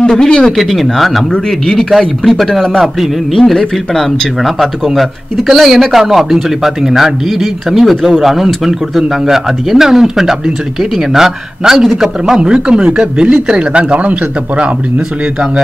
இந்த வீடியோவை கேட்டிங்கன்னா நம்மளுடைய டிடிக்கா இப்படிப்பட்ட நிலைமை அப்படின்னு நீங்களே ஃபீல் பண்ண ஆரம்பிச்சிருவேனா பார்த்துக்கோங்க. இதுக்கெல்லாம் என்ன காரணம் அப்படின்னு சொல்லி பார்த்தீங்கன்னா டிடி சமீபத்தில் ஒரு அனௌன்ஸ்மெண்ட் கொடுத்துருந்தாங்க. அது என்ன அனௌன்ஸ்மெண்ட் அப்படின்னு சொல்லி கேட்டிங்கன்னா நான் இதுக்கப்புறமா முழுக்க முழுக்க வெள்ளித்திரையில தான் கவனம் செலுத்த போகிறேன் அப்படின்னு சொல்லியிருக்காங்க.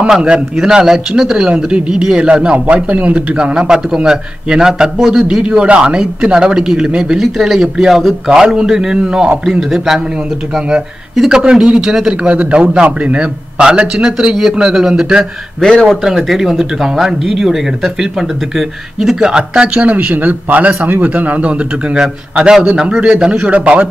ஆமாங்க. இதனால சின்ன திரையில் வந்துட்டு டிடியை எல்லாருமே அவாய்ட் பண்ணி வந்துட்டு இருக்காங்கன்னா பார்த்துக்கோங்க. ஏன்னா தற்போது டிடியோட அனைத்து நடவடிக்கைகளுமே வெள்ளித்திரையில எப்படியாவது கால் ஊன்றி நின்னோம் அப்படின்றதே பிளான் பண்ணி வந்துட்டு இருக்காங்க இதுக்கப்புறம் டிடி சின்னத்திரைக்கு வரது டவுட் தான் அப்படின்னு பல சின்னத்திரை இயக்குநர்கள் வந்துட்டு வேற ஒருத்தவங்களை தேடி வந்துட்டு இருக்காங்களா டிடியோட இடத்த ஃபில் பண்றதுக்கு இதுக்கு அத்தாட்சியான விஷயங்கள் பல சமீபத்தில் நடந்து வந்துட்டு இருக்குங்க அதாவது நம்மளுடைய தனுஷோட பவர்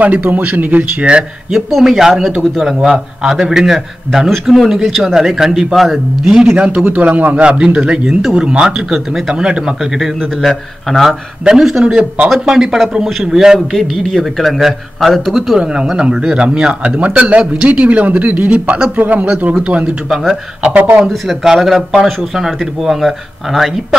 பாண்டி ப்ரொமோஷன் நிகழ்ச்சியை எப்பவுமே யாருங்க தொகுத்து வழங்குவா? அதை விடுங்க. தனுஷ்குன்னு ஒரு நிகழ்ச்சி வந்தாலே கண்டிப்பா அதை டிடி தான் தொகுத்து வழங்குவாங்க அப்படின்றதுல எந்த ஒரு மாற்று கருத்துமே தமிழ்நாட்டு மக்கள் கிட்ட இருந்ததில்ல. ஆனா தனுஷ் தன்னுடைய பவர் பாண்டி பட ப்ரொமோஷன் விழாவுக்கே டிடியை வைக்கலங்க. அதை தொகுத்து வழங்கினவங்க நம்மளுடைய ரம்யா. அது மட்டும் இல்ல விஜய் டிவியில வந்துட்டு டிடி பல ப்ரோக்ராம்களை தொகுத்து வந்துட்டு இருப்பாங்க. அப்பப்போ வந்து சில கலகலப்பான ஷோஸ்லாம் நடத்திட்டு போவாங்க. ஆனா இப்போ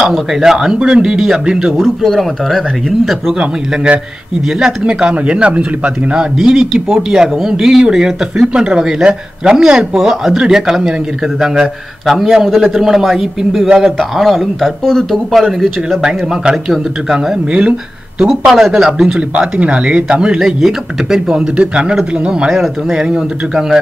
அவங்க கையில் அன்புடன் டிடி அப்படின்ற ஒரு ப்ரோக்ராமை தவிர வேற எந்த ப்ரோக்ராமும் இல்லைங்க. இது எல்லாத்துக்குமே காரணம் என்ன அப்படின்னு சொல்லி பார்த்தீங்கன்னா டிடிக்கு போட்டியாகவும் டிடியோட இடத்தை ஃபில் பண்ற வகையில் ரம்யா இப்போ அதிரடியாக களம் இறங்கி இருக்கிறது தாங்க. ரம்யா முதல்ல திருமணமாகி பின்பு விவாகரத்து. ஆனாலும் தற்போது தொகுப்பாளர் நிகழ்ச்சிகளை பயங்கரமாக கலக்கி வந்துட்டு இருக்காங்க. மேலும் தொகுப்பாளர்கள் அப்படின்னு சொல்லி பார்த்தீங்கனாலே தமிழில் ஏகப்பட்ட பேர் இப்போ வந்துட்டு கன்னடத்துல இருந்தும் மலையாளத்துல இறங்கி வந்துட்டு இருக்காங்க.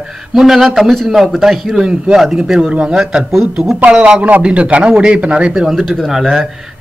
முன்னெல்லாம் தமிழ் சினிமாவுக்கு தான் ஹீரோயினுக்கு அதிக பேர் வருவாங்க. தற்போது தொகுப்பாளர் ஆகணும் அப்படின்ற கனவோடே இப்போ நிறைய பேர் வந்துட்டு இருக்கிறதுனால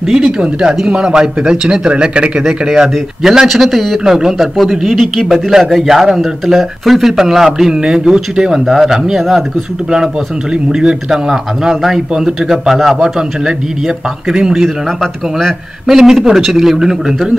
டிடிக்கு வந்துட்டு அதிகமான வாய்ப்புகள் சின்னத்திரையில் கிடைக்கிறதே கிடையாது. எல்லா சின்னத்திரை இயக்குநர்களும் தற்போது டிடிக்கு பதிலாக யார் அந்த இடத்துல ஃபுல்ஃபில் பண்ணலாம் அப்படின்னு யோசிச்சுட்டே வந்தா ரம்யா தான் அதுக்கு சூட்டபிளான பர்சன் சொல்லி முடிவு எடுத்துட்டாங்களாம். அதனால தான் இப்போ வந்துட்டு இருக்க பல அவார்ட் ஃபங்க்ஷன்ல டிடியை பார்க்கவே முடியுது இல்லைன்னா பார்த்துக்கோங்களேன் மேலும் மீது போட செய்திகளை உடனுக்குடன் தெரிந்து